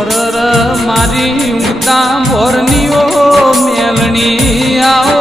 અરર મારી ઊંઘતા મોરનીઓ મેલણી આવો.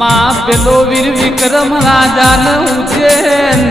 માં પેલો વીર વિક્રમ રાજા ન ઊંચે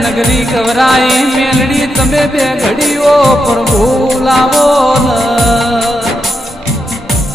નગરી ગવરાઈ મેલડી તમે બે ઘડીઓ પ્રભુ લાવો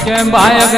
કે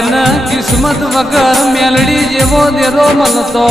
ન કિસ્મત વગર મેલડી જેવો દેરો મળતો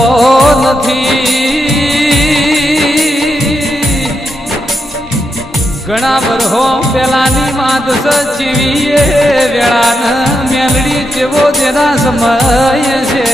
નથી. ઘણા બરહો પેલાની માત સચીવીએ વેળાન મેલડી જેવો તેના સમય છે.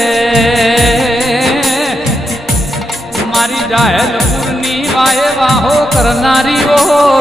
મારી જાહેરપુરની વાહે વાહો કરનારીઓ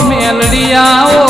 મેલડીયાઓ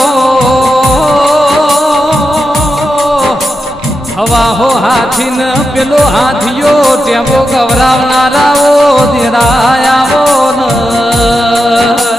હવા હો હાથી ન પેલો હાથીઓ ટેમ્પો ગવરાવનારાઓ દેરાયાઓ ન.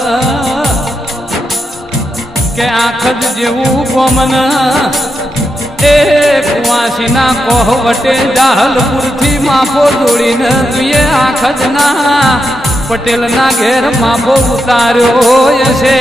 કે આંખ જેવું કોમન. એ કુવાસીના કોહ વટે જાહલપુરથી માફો જોડીને તુએ આંખ જ ના. પટેલના ઘેર માફો ઉતાર્યો છે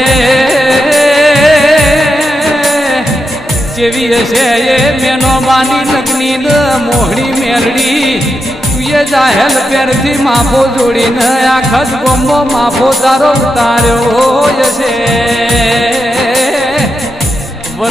જેવી હશે એ મેનો બાની લગ્ની મોહડી મેલડી તુએ જાહેલ પેરથી માફો જોડીને આખ જ બોમ્બો માફો તારો ઉતાર્યો છે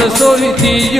વર્ષો વીતી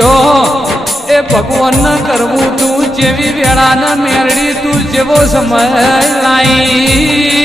એ ભગવાન કરવું તું, જેવી વેળા ન મેળડી તું, જેવો સમય લાઈ.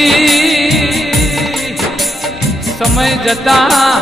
સમય જતા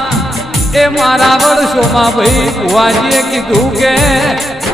એ મારા વર્ષોમાં ભાઈ ભુવાજીએ કીધું કે,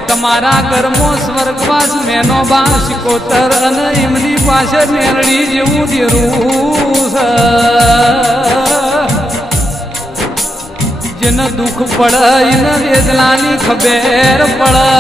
તમારા ઘરમાં સ્વર્ગવાસ મેનો બાસ, કોતર અને એમની પાસે મેળડી જેવું દેરું છે. જેને દુઃખ પડે એને વેદનાની ખબર પડે.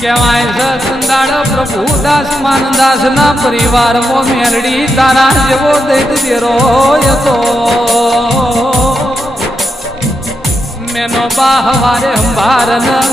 કહેવાય છે પ્રભુ દાસ, માનદાસ ના પરિવારમાં મેરડી તારા જેવો દૈત દેરો હતો. મેનો બા હવારે અંબાર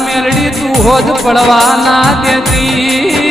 મેરડી તું હોજ પડવાના દેતી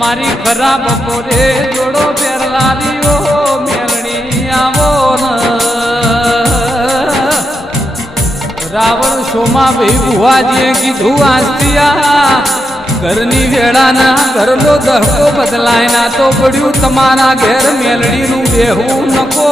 મારી ખરાબ બપોરે જોડો પેરલાલીઓ મેરણી આવો રાવણ શોમાં ભાઈ ભુવાજીએ કીધું આસ્તિયા ઘરની વેળાના ઘરનો દહકો બદલાય ના તો પડ્યું તમારા ઘેર મેલડીનું બેહું નકો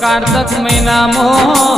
કાર્તક મહિનામાં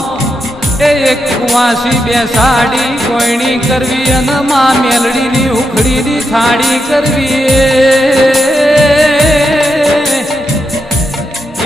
એક કુવાસી બેસાડી કોઈણી કરવી અને માં મેલડીની ઉખડીની થાળી કરવી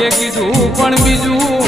એ કીધું, પણ બીજું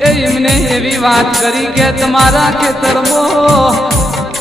એ એમને એવી વાત કરી કે તમારા ખેતરમાં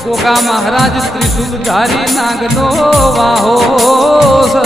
કોકા મહારાજ ત્રિશુલ ધારી નાગનો વાહો છે.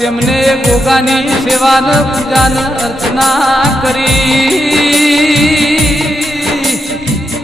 તેમને ગોગાની સેવાન પૂજાન અર્ચના કરી.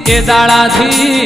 એ દાડાથી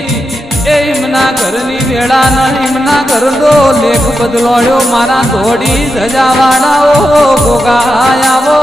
એ એમના ઘરની વેળાનો એમના ઘરનો લેખ બદલોડ્યો મારા ધોડી ધજાવાળાઓ ગોગાયાવો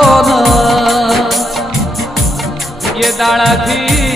એ દાડાથી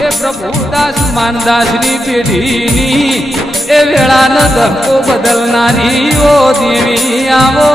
એ પ્રભુદાસ માનદાસની પેઢીની એ વેળાનો ધક્કો બદલનારી ઓ દેવી આવો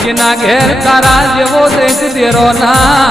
જેના ઘેર તારા જેવો દેશ દેરો ના,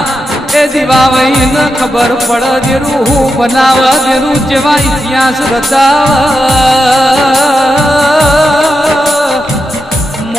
એ દીવાવઈ ન ખબર પડ જેરું હું બનાવ જેરું જેવા ઇતિહાસ રચા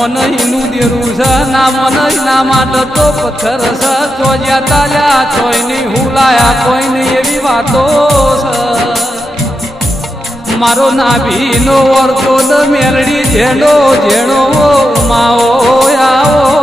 મન હિનું દેરું છે, ના મન ના માટે તો પથ્થર છે. ચોજ્યા તાલ્યા ચોય નહીં હુલાયા કોઈ નહીં એવી વાતો છે. મારો નાભીનો વર્તો મેલડી જેડો જેણો માઓ આવો.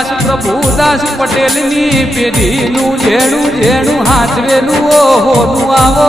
કાળીદાસ પ્રભુદાસ પટેલની પેઢીનું જેણું જેણું હાથવેલું ઓહોનું આવો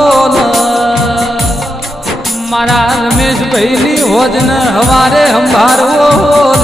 મારા રમેશભાઈની હોજન હવારે હંભારવો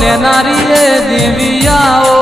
લેનારી એ દેવિયાઓ.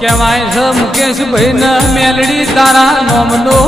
કહેવાય છે મુકેશભાઈ ને મેલડી તારા નોમનો,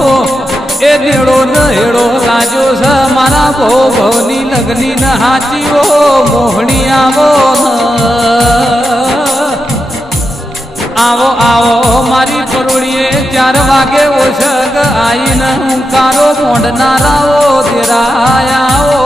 એ દેડો ન હેડો ભો ભવની ન હાચીઓ, મોહણી આવો ન. આવો આવો, મારી પરોળીએ, ચાર વાગે ઓછગ આઈને હુંકારો મોંડનારાઓ તેરાયાઓ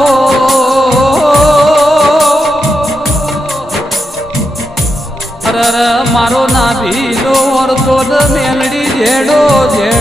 અરર, મારો નાભીનો ઓરતો ન મેલડી જેડો જેડો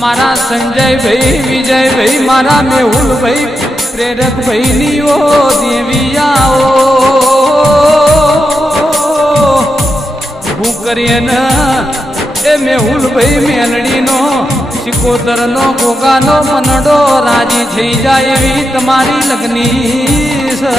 મારા સંજયભાઈ વિજયભાઈ મારા મેહુલભાઈ પ્રેરકભાઈ નીઓ દેવિયાઓ. હું કરીએ ને, એ મેહુલભાઈ મેલડીનો સિકોતરનો ગોગાનો, મનડો, રાજી થઈ જાય એવી તમારી લગ્ની છે.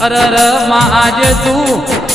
અરર, માં આજે તું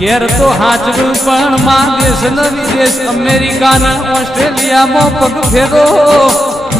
ઘેર તો હાચવું પણ માં દેશ ન વિદેશ અમેરિકા ને ઓસ્ટ્રેલિયામાં પગ ફેરો.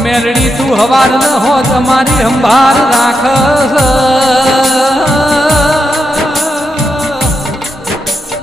મેલડી તું હવાર ન હો તમારી સંભાળ રાખ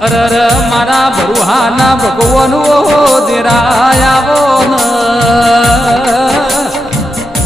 અરર મારા ભરુહાના ભગવાન દેરાયાવો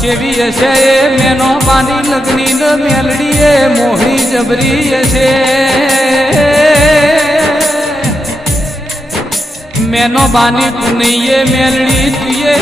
જેવી હશે એ મેનો પાની લગની ન મેલડી મોહી જબરી હશે. મેનો બાની પુનૈયે મેલડી તુએ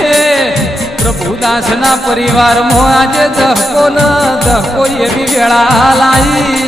પ્રભુદાસના પરિવારમાં આજે દહકો ન દહકો એવી વેળા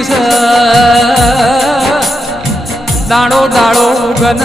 છે. દાડો દાડો ઉગન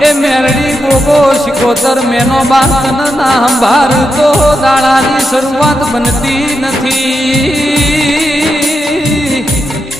એ મેરડી ગોગો શિકોતર મેનો બાકન ના અંબાર તો દાડાની શરૂઆત બનતી નથી.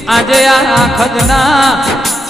આજે આ આખદના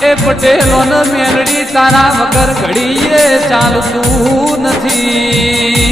એ પટેલો ન મેળડી તારા વગર ઘડીએ ચાલતું નથી.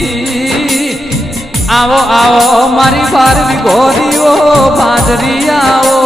આવો આવો, મારી બારવી ગોરીઓ બાજરી આવો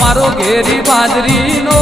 મારો ઘેરી બાજરીનો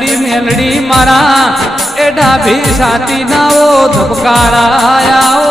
મેલડી મેલડી મારા, એ ડાભી સાતી નાઓ ધબકારાયાઓ.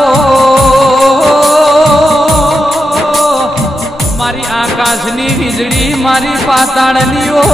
મારી આકાશની વીજળી, મારી પાતાળનીઓ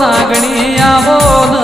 નાગણી આવો ન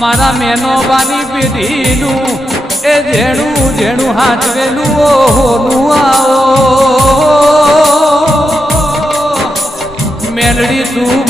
મારા મેનોબાની પેઢીનું એ જેણું જેણું હાચવેલું ઓહોનું આવો.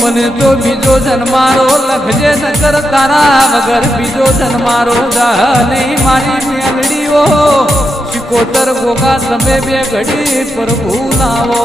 મને તો બીજો જન્મારો લખજે નકર તારા વગર બીજો જન્મારો નહીં મારી મેલડીઓ. શિકોતર ગોગા તમે બે ઘડી પ્રભુ લાવો